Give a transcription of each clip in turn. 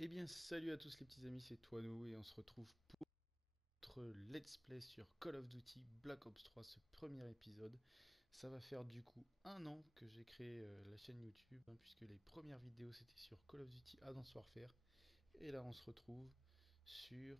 Eh bien, salut à tous les petits amis, c'est Toano et on se retrouve pour notre let's play sur Call of Duty Black Ops 3, ce premier épisode. Ça va faire du coup un an que j'ai créé euh, la chaîne YouTube, hein, puisque les premières vidéos c'était sur Call of Duty Advanced Warfare. Et là, on se retrouve sur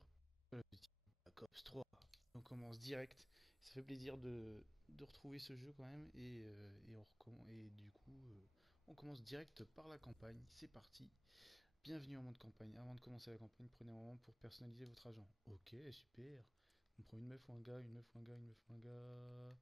Call of Duty Black Ops 3. On commence direct. Ça fait plaisir de, retrouver ce jeu quand même. Et, euh, du coup, euh, on commence direct par la campagne. C'est parti. Bienvenue en mode campagne. Avant de commencer la campagne, prenez un moment pour personnaliser votre agent. Ok, super. On prend une meuf ou un gars, une meuf ou un gars, une meuf ou un gars.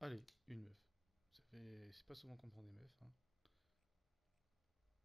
Allez, une meuf. C'est pas souvent qu'on prend des meufs. Hein.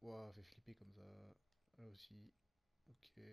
Ouah, fait flipper comme ça. Là aussi. Ok,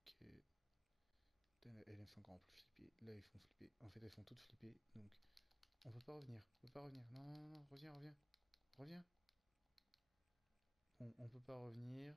ok. Elles font encore plus flipper. Là, ils font flipper. En fait, elles font toutes flipper. Donc, on peut pas revenir. On peut pas revenir. Non, non, non, reviens, reviens. Reviens. On, peut pas revenir.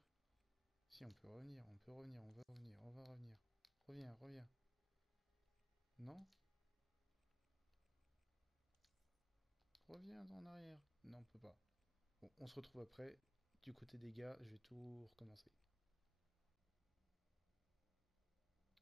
Si, on peut revenir, on peut revenir, on va revenir, on va revenir. Reviens, reviens. Non? Reviens en arrière. Non, on peut pas. Bon, on se retrouve après. Du côté des gars, je vais tout recommencer.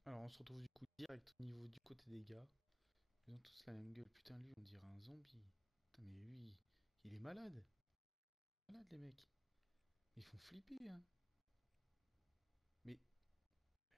Alors, on se retrouve du coup direct au niveau du côté des gars. Ils ont tous la même gueule. Putain, lui, on dirait un zombie. Putain, mais lui, il est malade. Malade, les mecs. Ils font flipper, hein. Mais,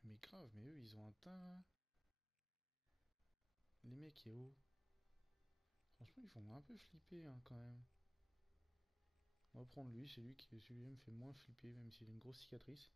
mais grave, mais eux, ils ont un teint. Les mecs, et oh. Franchement, ils font un peu flipper, hein, quand même. On va prendre lui, c'est lui qui me fait moins flipper, même s'il a une grosse cicatrice.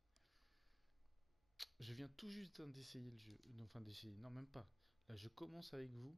Je viens tout juste hein, d'essayer le jeu. Non, enfin, d'essayer. Non, même pas. Là, je commence avec vous.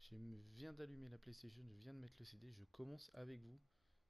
Je viens d'allumer la PlayStation, je viens de mettre le CD. Je commence avec vous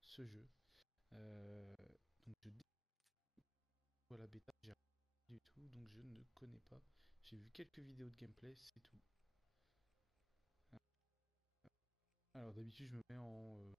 ce jeu. Euh, donc, je découvre la bêta. J'ai du tout, donc je ne connais pas. J'ai vu quelques vidéos de gameplay, c'est tout. Alors, d'habitude, je me mets en. euh,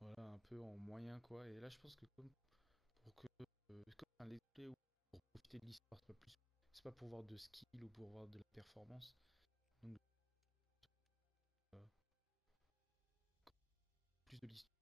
voilà, un peu en moyen, quoi. Et là, je pense que comme pour que. euh, ou pour profiter de l'histoire, c'est pas plus. C'est pas pour voir de skill ou pour voir de la performance. Donc. euh, plus de l'histoire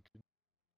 que,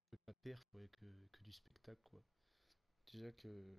que la perf, ouais, que, que du spectacle, quoi. Déjà que,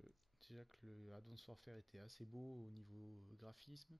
déjà que le Advanced Warfare était assez beau au niveau euh, graphisme.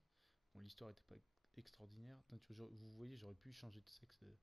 Bon, l'histoire était pas extraordinaire. Vous voyez, j'aurais pu changer de sexe. euh,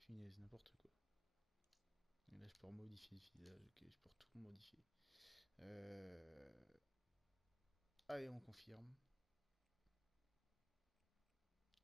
Finesse, n'importe quoi. Et là, je peux modifier le visage, ok, je peux tout modifier. Euh... Allez, on confirme.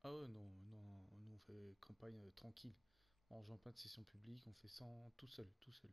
Ah ouais, non, non, on fait campagne tranquille. On rejoint pas de session publique, on fait sans tout seul, tout seul.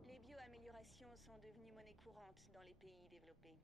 Les bioaméliorations sont devenues monnaie courante dans les pays développés.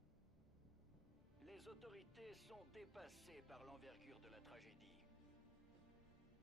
Les autorités sont dépassées par l'envergure de la tragédie.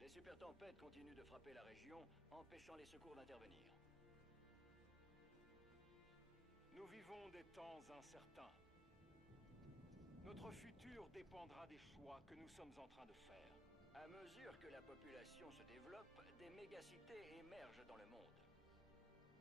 Les super tempêtes continuent de frapper la région, empêchant les secours d'intervenir. Nous vivons des temps incertains. Notre futur dépendra des choix que nous sommes en train de faire. À mesure que la population se développe, des mégacités émergent dans le monde.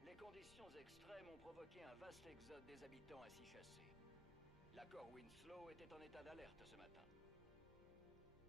Les conditions extrêmes ont provoqué un vaste exode des habitants ainsi chassés. L'accord Winslow était en état d'alerte ce matin.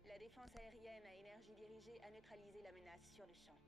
La défense aérienne à énergie dirigée a neutralisé la menace sur le champ.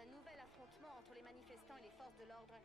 Un nouvel affrontement entre les manifestants et les forces de l'ordre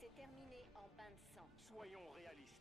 s'est terminé en bain de sang. Soyons réalistes.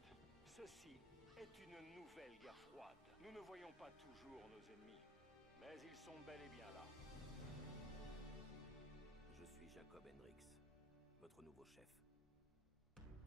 Ceci est une nouvelle guerre froide. Nous ne voyons pas toujours nos ennemis, mais ils sont bel et bien là. Je suis Jacob Hendricks, votre nouveau chef.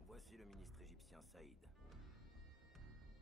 Voici le ministre égyptien Saïd.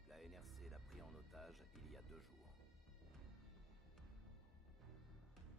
La NRC l'a pris en otage il y a deux jours.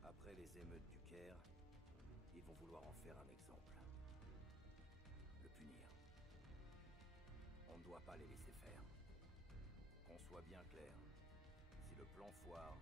Après les émeutes du Caire, ils vont vouloir en faire un exemple. Le punir. On ne doit pas les laisser faire. Qu'on soit bien clair. Si le plan foire,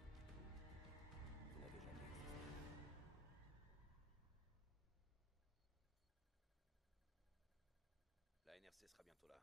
vous n'avez jamais existé. La NRC sera bientôt là.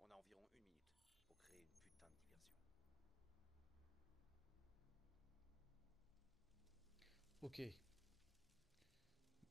On a environ une minute pour créer une putain de diversion. Ok.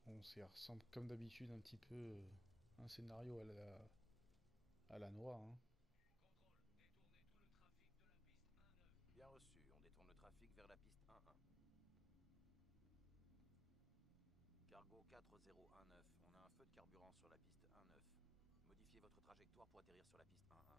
Bon, ça ressemble comme d'habitude un petit peu euh, à un scénario à la, à la noix. Hein. Bien reçu, on détourne le trafic vers la piste 1-1. Cargo 4019, on a un feu de carburant sur la piste 1-9. Modifiez votre trajectoire pour atterrir sur la piste 1-1.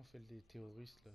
On fait des terroristes là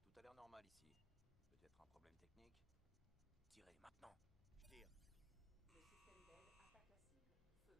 Tout a l'air normal ici. Peut-être un problème technique Tirez, maintenant Je tire. Le système d'aide attaque la cible. Feu.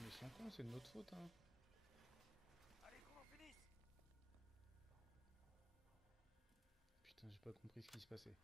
Mais ils sont cons, c'est de notre faute hein. Allez, qu'on en finisse Putain, j'ai pas compris ce qui se passait.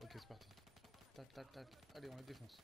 Ok, c'est parti. Tac, tac, tac. Allez, on les défonce.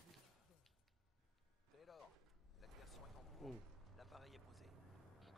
Taylor, la diversion est en cours. Oh, L'appareil est posé.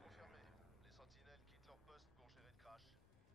Confirmé. Les sentinelles quittent leur poste pour gérer le crash.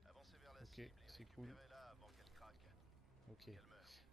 Avancez vers la Ok, cible et c'est cool. récupérez-la avant qu'elle craque. ok.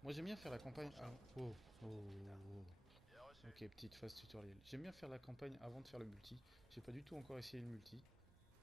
Moi j'aime bien faire la campagne. avant- Oh, oh, oh. Bien reçu. Ok, petite phase tutoriel. J'aime bien faire la campagne avant de faire le multi. J'ai pas du tout encore essayé le multi.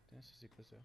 Tiens, c'est quoi ça?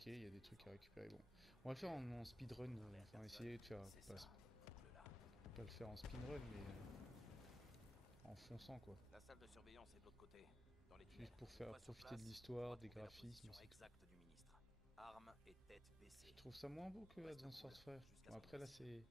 Ok, il y a des trucs à récupérer. Bon, on va le faire en, en speedrun. Enfin, essayer de faire. Pas, ça. Boucle-la. pas le faire en speedrun, mais. euh, en fonçant quoi. La salle de surveillance est de l'autre côté, dans les. Juste pour faire profiter de l'histoire, on des graphismes. position c'est tout. exacte du ministre. Armes et tête baissée. Je trouve ça moins beau que Advance Warfare. Bon, après là c'est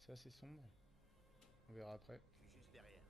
c'est assez sombre. On verra après. Je suis juste derrière.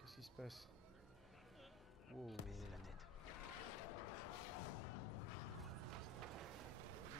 Qu'est-ce qui se passe? Wow. Baissez la tête.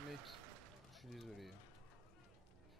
Mec, je suis désolé.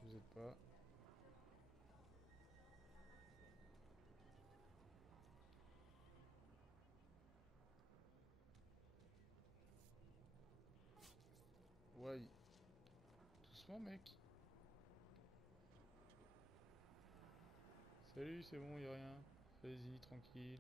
Je vous aide pas. Ouais. Doucement, mec. Salut, c'est bon, y a rien. Vas-y, tranquille.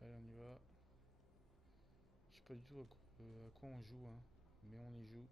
Allez, on y va. Je sais pas du tout à quoi, euh, à quoi on joue, hein. Mais on y joue.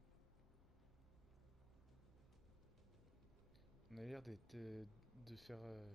On a l'air d'être euh, de faire euh,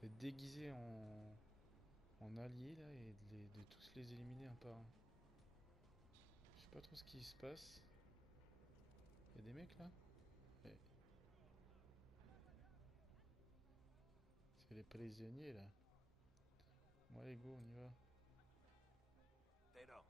d'être déguisé en en alliés là et de, les- de tous les éliminer un par un. Je sais pas trop ce qui se passe. Y a des mecs là? Ouais. C'est les prisonniers là. Bon allez go, on y va. Taylor,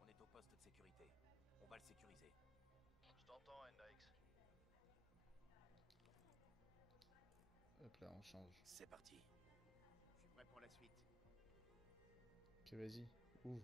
on est au poste de sécurité. On va le sécuriser. Je t'entends, Hendrix. Hop là, on change. C'est parti. Je suis prêt pour la suite. Ok, vas-y, ouvre.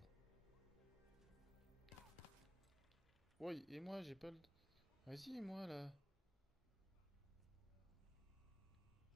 Oui, et moi, j'ai pas le... Vas-y, moi, là.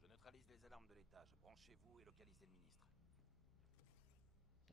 Je neutralise les alarmes de l'étage. Branchez-vous et localisez le ministre.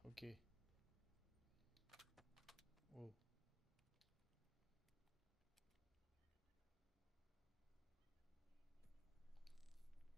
Ok. Oh.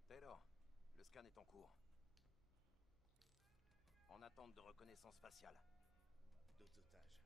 Taylor, le scan est en cours. En attente de reconnaissance faciale. D'autres otages.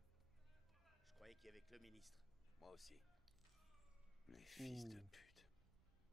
Je croyais qu'il y avait que le ministre. Moi aussi. Les fils de pute.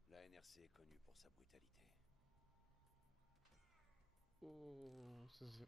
La NRC est connue pour sa brutalité. Oh, ça c'est...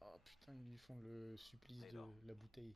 Ah putain, ils lui font le supplice de la bouteille.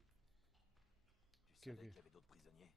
Tu savais qu'il y avait d'autres prisonniers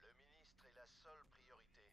Le ministre est la seule priorité.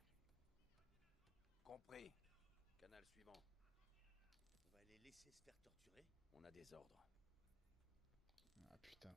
Compris. Canal suivant. On va les laisser se faire torturer On a des ordres. Ah putain.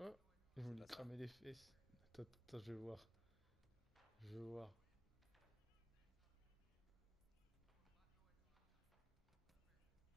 Oh, ils vont lui cramer les fesses. Attends, attends, je vais voir. Je vais voir.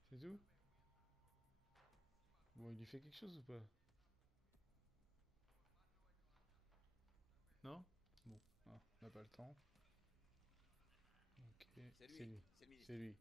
C'est tout? Bon, il lui fait quelque chose ou pas? Non? Bon, ah, on n'a pas le temps. Ok, C'est lui, lui. c'est ministre. C'est lui.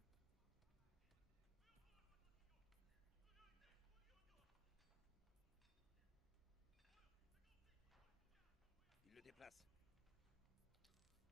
Il le déplace.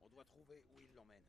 On doit trouver où il l'emmène.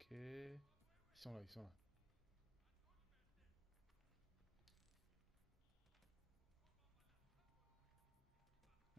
Ok. Ils sont là, ils sont là.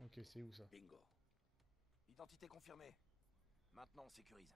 Ok, c'est où ça Bingo. Identité confirmée. Maintenant, on sécurise.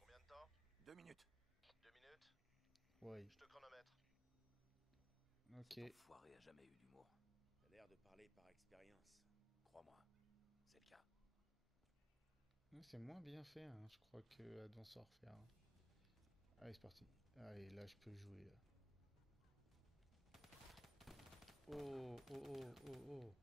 Combien de temps? Deux minutes. Deux minutes? Ouais. Je te chronomètre. Ok. Cet enfoiré a jamais eu d'humour. T'as l'air de parler par expérience. Crois-moi, c'est le cas. C'est moins bien fait, hein, je crois, que Advance Warfare. hein. Allez, c'est parti. Allez, là, je peux jouer. Là. Oh, oh, oh, oh, oh.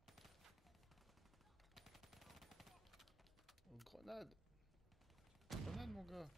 Oh, grenade Grenade, mon gars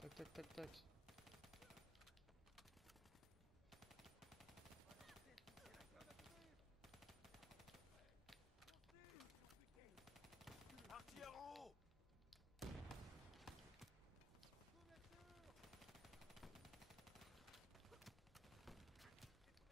Tac, tac, tac, tac.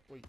Oui.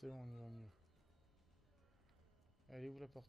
C'est bon, on y va. Allez, où la porte?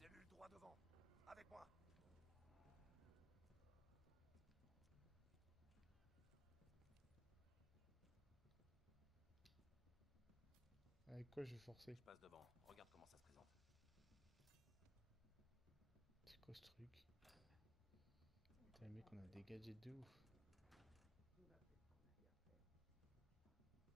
Cellule droit devant. Avec moi. Avec quoi je vais forcer? Je passe devant. Regarde comment ça se présente. C'est quoi ce truc? Putain, mec, on a des gadgets de ouf.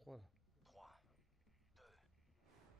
3. 2,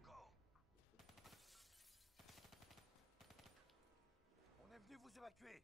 go On est venu vous évacuer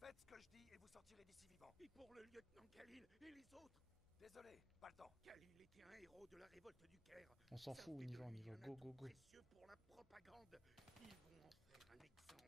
Faites ce que je dis et vous sortirez d'ici vivant. Et pour le lieutenant Khalil et les autres? Désolé, pas le temps. Khalil était un héros de la révolte du Caire. On s'en fout, on y va, on y va, go, go, go. précieux pour la propagande. Ils vont en faire un exemple.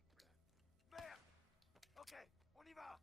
Ok, on y va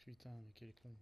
Putain, mais quel con.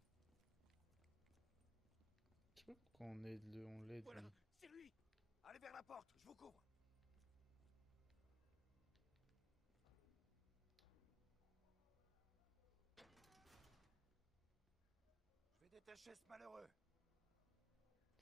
Je sais pas pourquoi on aide le, on l'aide. Voilà, c'est lui Allez vers la porte, je vous couvre Je vais détacher ce malheureux.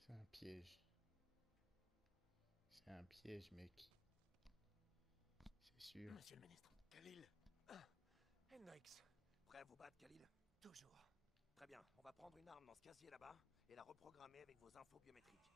C'est un piège. C'est un piège, mec. C'est sûr. Monsieur le ministre. Khalil. Hendrix. Prêt à vous battre, Khalil? Toujours. Très bien, on va prendre une arme dans ce casier là-bas et la reprogrammer avec vos infos biométriques.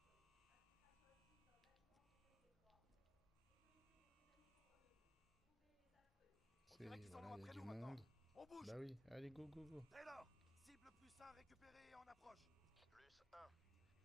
On C'est voilà, il y a après du nous maintenant. monde. On bouge Bah oui, allez go go go. Taylor Cible plus 1 récupérée et en approche. Plus un.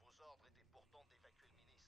Vos ordres étaient pourtant d'évacuer le ministre.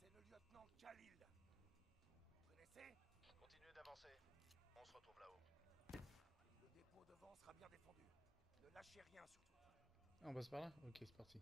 C'est le lieutenant Khalil. Vous connaissez? Continuez d'avancer. On se retrouve là-haut. Le dépôt devant sera bien défendu. Lâchez rien surtout. Ah, on passe par là Ok, c'est parti.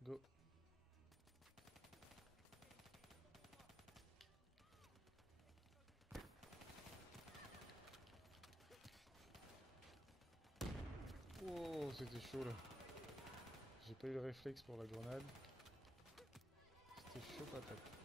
Go. Oh, c'était chaud là. J'ai pas eu le réflexe pour la grenade. C'était chaud patate.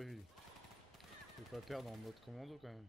Vu. Je vais pas perdre en mode commando quand même.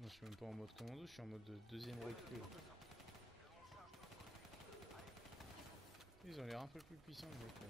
Non, je suis même pas en mode commando, je suis en mode de- deuxième recul. Ils ont l'air un peu plus puissants là.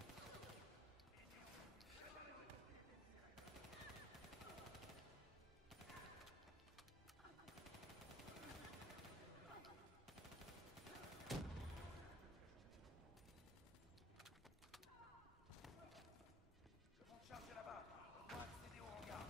Je monte charger là-bas. On doit accéder au hangar.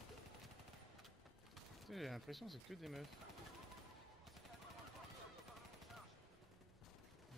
Tu sais, J'ai l'impression que c'est que des meufs.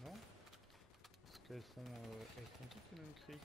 Non Parce qu'elles font, euh, elles font toutes le même cri.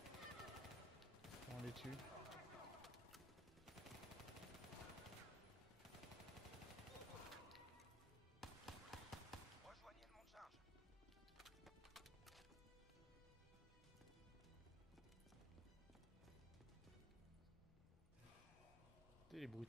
Quand on les tue.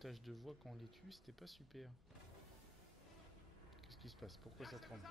De voix quand on les tue, c'était pas super. Qu'est-ce qui se passe? Pourquoi ça tremble?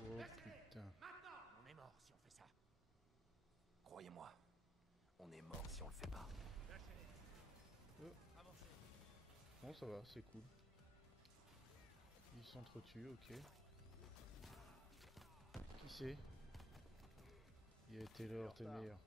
Oh putain. On est mort si on fait ça. Croyez-moi, on est mort si on le fait pas. Bon, ça va, c'est cool. Ils s'entretuent, ok. Qui c'est? Taylor, t'es le meilleur.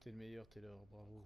T'es le meilleur, Taylor, bravo.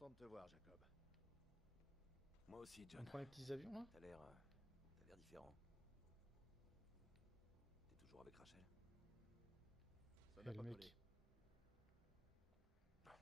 Content de te voir, Jacob. Moi aussi, On John. prend les petits avions là? T'as l'air. euh, T'as l'air différent. T'es toujours avec Rachel? Ça Eh, n'a pas mec, collé.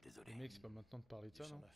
Désolé. le mec, c'est pas maintenant de parler de ça, non? 1009.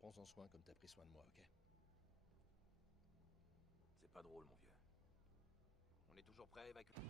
Prends-en soin comme t'as pris soin de moi, ok? C'est pas drôle, mon vieux. On est toujours prêt à évacuer.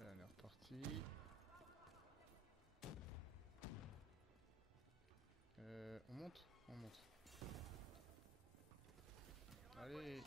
Là, on est reparti. Euh, on monte On monte. Allez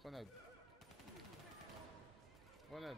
Grenade. Grenade.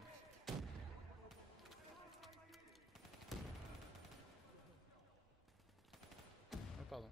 Ah, pardon.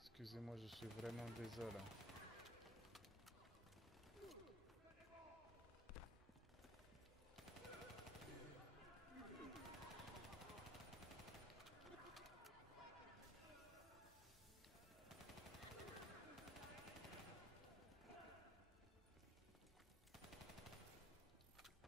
Excusez-moi, je suis vraiment désolé.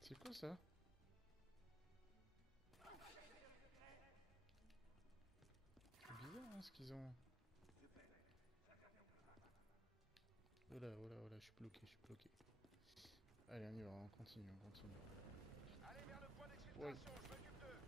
C'est quoi ça C'est bizarre hein, ce qu'ils ont. Oh là, oh là, oh là, je suis bloqué, je suis bloqué. Allez, on y va, on continue, on continue. Allez vers le point Ouais. d'exfiltration, je m'occupe d'eux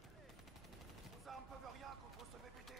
Vos armes peuvent rien contre ce BPT.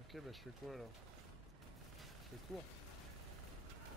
Ok, bah je fais quoi alors? Je fais court.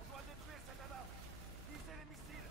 On doit détruire cette alarme. Visez les missiles.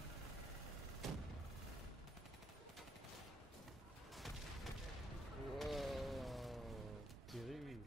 Wow, terrible.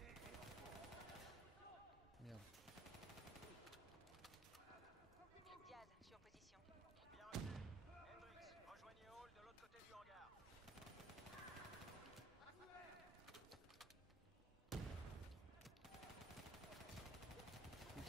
Merde. Diaz, je suis en position. Bien reçu. Hendrix, rejoignez Hall de l'autre côté du hangar.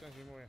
Putain, je vais mourir.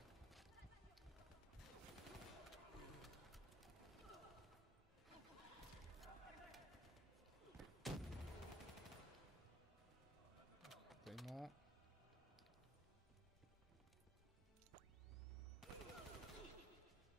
Tellement.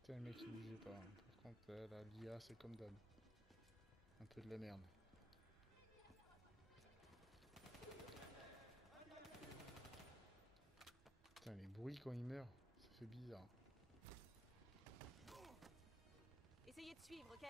Putain, pas. hein. Par contre, euh, la l'IA c'est comme d'hab. Un peu de la merde. Bruits quand il meurt, ça fait bizarre. Essayez de suivre, ok?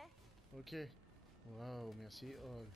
Ok. Waouh, merci. Oh.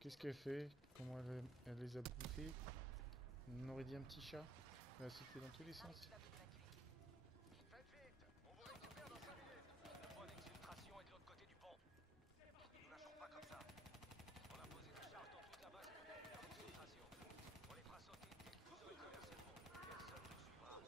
Qu'est-ce qu'elle fait? Comment elle, elle les a bouffés? On aurait dit un petit chat. Elle a sauté dans tous les sens. qui va vous évacuer. Faites vite, on vous récupère dans 5 minutes. Le point d'exfiltration est de l'autre côté du pont. Nous ne lâcherons pas comme ça. On a posé des charges dans toute la base pour couper leur exfiltration. On les fera sauter dès que vous aurez traversé le pont. Personne ne suivra.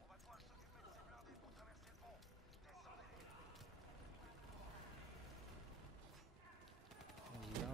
On va devoir s'occuper de ces blindés pour traverser le pont. Descendez. On y va un peu n'importe comment. À l'arrache. Les renforts arrivent par le pont C'est quoi le plan Merde. Plan B. On fait sauter le pont et on va au point d'exfiltration secondaire. Taylor, le point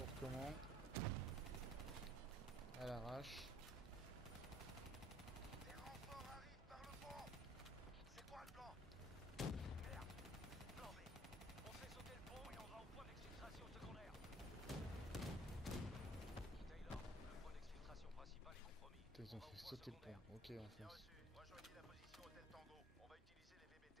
d'exfiltration principal est compromis. Putain, Ils ont On va au fait point sauter le pont. Ok, on fonce. Rejoignez la position Hôtel Tango. On va utiliser les VBT.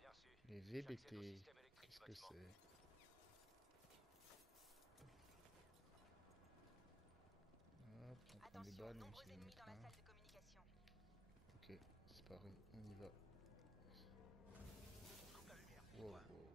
Bien sûr. Les VBT. Qu'est-ce que c'est Hop, on prend des Attention, balles, même nombreux si j'en ai ennemis dans la plein. salle de communication. Ok, c'est pareil, on y va. Coupe la lumière. Wow, wow. tu veux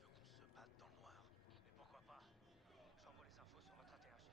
qu'on se batte dans le noir Mais pourquoi pas? J'envoie les infos sur votre ATH.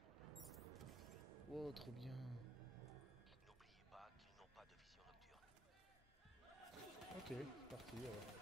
Wow, trop bien. N'oubliez pas qu'ils n'ont pas de vision nocturne. Ok, c'est parti alors.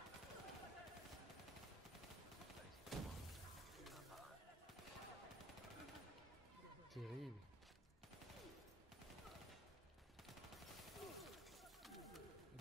Terrible.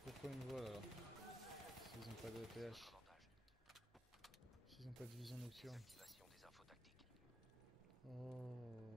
Et pourquoi ils me volent alors S'ils ont pas d'APH, Davantage. s'ils ont pas de vision nocturne. Activation des infos tactiques. Oh,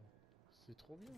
c'est trop bien.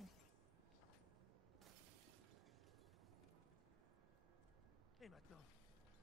Et maintenant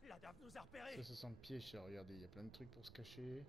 La dame nous a repérés Ça, ça sent le piège, ça. Regardez, il y a plein de trucs pour se cacher.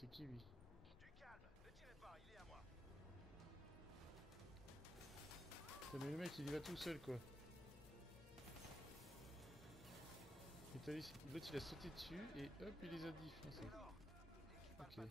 C'est qui lui? Du calme, ne tirez pas, il est à moi. Putain, mais le mec il y va tout seul quoi. L'autre il a sauté dessus et hop il les a défoncés. Ok.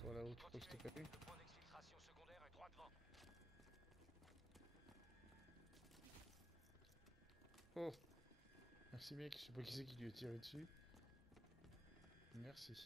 Toi là-haut, tu crois que je t'ai pas. Oh Merci mec, je sais pas qui c'est qui lui a tiré dessus. Merci.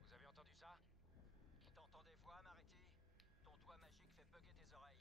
Vous avez entendu ça? T'entends des voix, Mariti? Ton doigt magique fait bugger tes oreilles.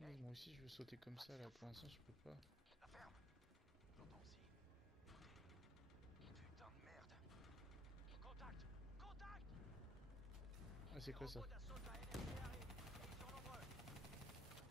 Ouais, moi aussi je veux sauter comme ça là, pour l'instant je peux pas. La ferme! J'entends aussi. Putain de merde. Contact! Contact! Ah c'est quoi ça? Robot d'assaut de la NSC arrive, et ils sont nombreux.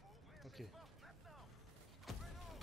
Faut ouvrir Ok. cette porte maintenant. Ouvrez-nous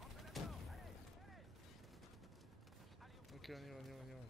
Entrez là-dedans, allez, allez Allez, on, Ok on y va, on y va, on y va.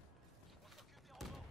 on s'occupe des robots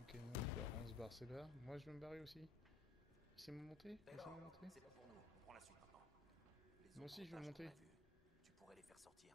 Ok, on se barre, on se barre, c'est là. Moi je vais me barrer aussi. Laissez-moi monter Laissez-moi monter c'est bon pour nous. On prend la suite maintenant. Les Moi aussi, je vais monter. Tu pourrais les faire sortir.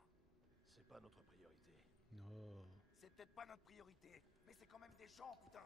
C'est pas notre priorité. Non. C'est peut-être pas notre priorité, mais c'est quand même des gens, putain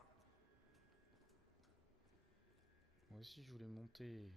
Moi aussi je voulais monter.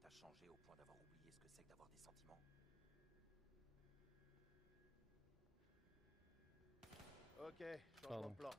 T'as changé au point d'avoir oublié ce que c'est que d'avoir des sentiments Ok, changement Pardon. de plan.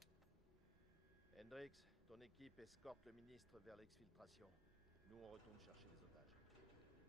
Hendrix, ton équipe escorte le ministre vers l'exfiltration. Nous, on retourne chercher les otages.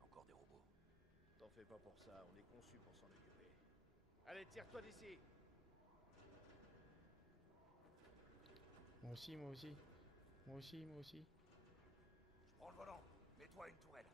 Encore des robots. T'en fais pas pour ça, on est conçu pour s'en occuper. Allez, tire-toi d'ici Moi aussi, moi aussi. Moi aussi, moi aussi. Je prends le volant. Mets-toi une tourelle.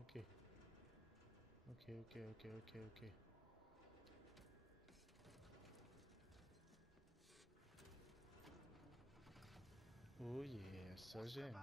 Ok. Ok, ok, ok, ok, ok. Oh yeah, ça j'aime.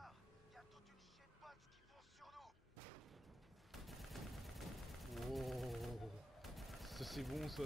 De Oh, ça c'est bon ça.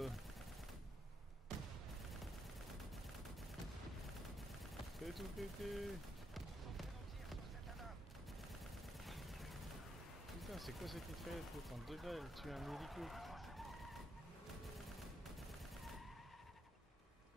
Fais tout péter. Putain, c'est quoi cette mitraillette en deux balles, tu as un hélico.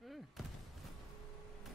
Eh.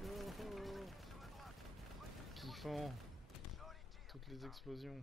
Yo-ho. Toutes les explosions.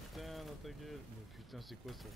Putain, dans ta gueule. Mais putain, c'est quoi ça?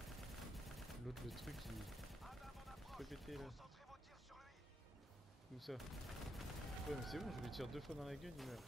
L'autre, le truc, il... péter là. Où ça? Ouais, mais c'est bon, je lui tire deux fois dans la gueule, il meurt.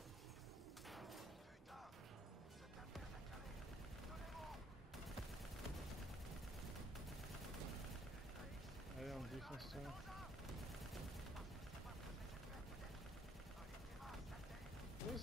Allez, on défonce son.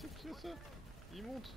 Ouais, c'est qui ça. Il monte.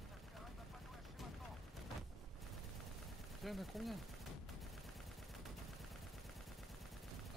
Tiens, on a combien?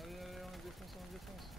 Allez, allez, on le défonce, on le défonce.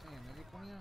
Putain, il avait combien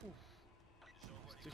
Fou. C'était chaud. Hendrix, on a dû sauver d'autres otages. Faites sortir le ministre de là.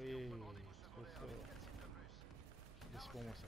Rendez-vous trop fort. pour moi ça.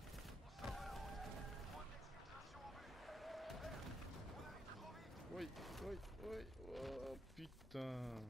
Oui, oui, oui. Oh putain.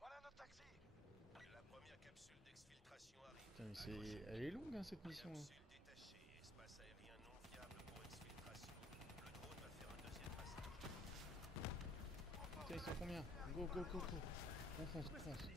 Voilà notre taxi La première capsule d'exfiltration arrive. Putain, mais Elle est longue hein, cette mission. Putain, ils sont combien Go, go, go, go. On fonce, on fonce.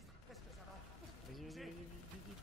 Vas-y, vas-y, vas-y, vite, vite,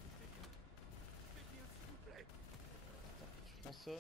je prends ça.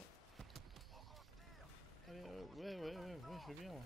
Euh, ouais, ouais, ouais, ouais, je veux bien. ouais.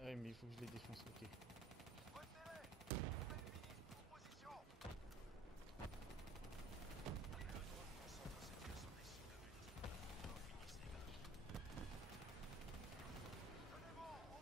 Ah oui, mais il faut que je les défonce, ok.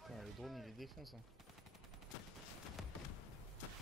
Putain, le drone il les défonce. Hein.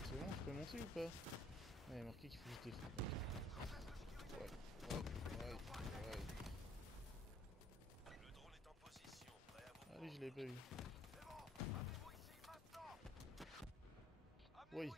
C'est bon, je peux monter ou pas? Ouais, il a marqué qu'il faut que je défonce. Ouais, ouais, ouais, ouais. Le drone est en position, prêt à Allez, je l'ai pas eu. Oui.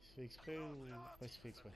Il se fait exprès ou... Ouais, se exprès?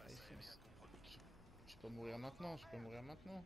Ah, il espace fait- compromis. Je peux pas mourir maintenant, je peux pas mourir maintenant.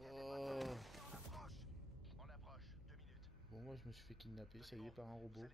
Wow. On approche, deux minutes. Bon, moi je me suis fait kidnapper, ça y est, par un robot.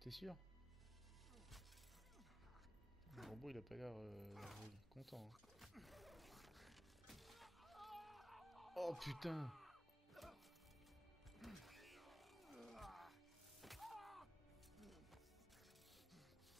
T'es sûr? Le robot il a pas l'air euh, content. hein. Oh putain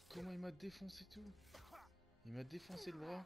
Comment il m'a défoncé tout? Il m'a défoncé le bras?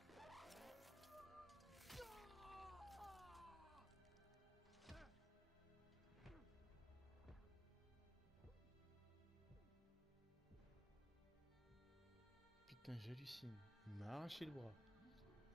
Putain, j'hallucine. Il m'a arraché le bras.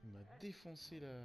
Il m'a défoncé la...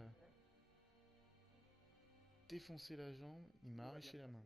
Défoncé la jambe. Il m'a arraché la main.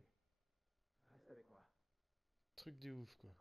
Reste avec moi. Truc de ouf, quoi.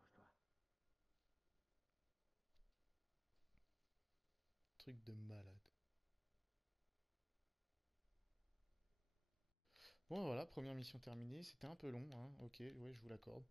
Truc de malade. Bon voilà, première mission terminée, c'était un peu long, hein, ok, ouais, je vous l'accorde.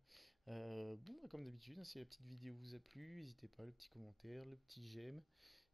Euh, bon, bah, comme d'habitude, hein, si la petite vidéo vous a plu, n'hésitez pas, le petit commentaire, le petit j'aime,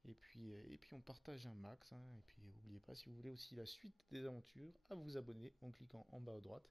et puis, euh, et puis on partage un max, hein, et puis n'oubliez pas, si vous voulez aussi la suite des aventures, à vous abonner en cliquant en bas à droite.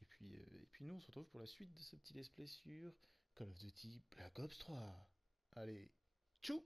Et puis, euh, et puis nous, on se retrouve pour la suite de ce petit let's play sur Call of Duty Black Ops 3. Allez, tchou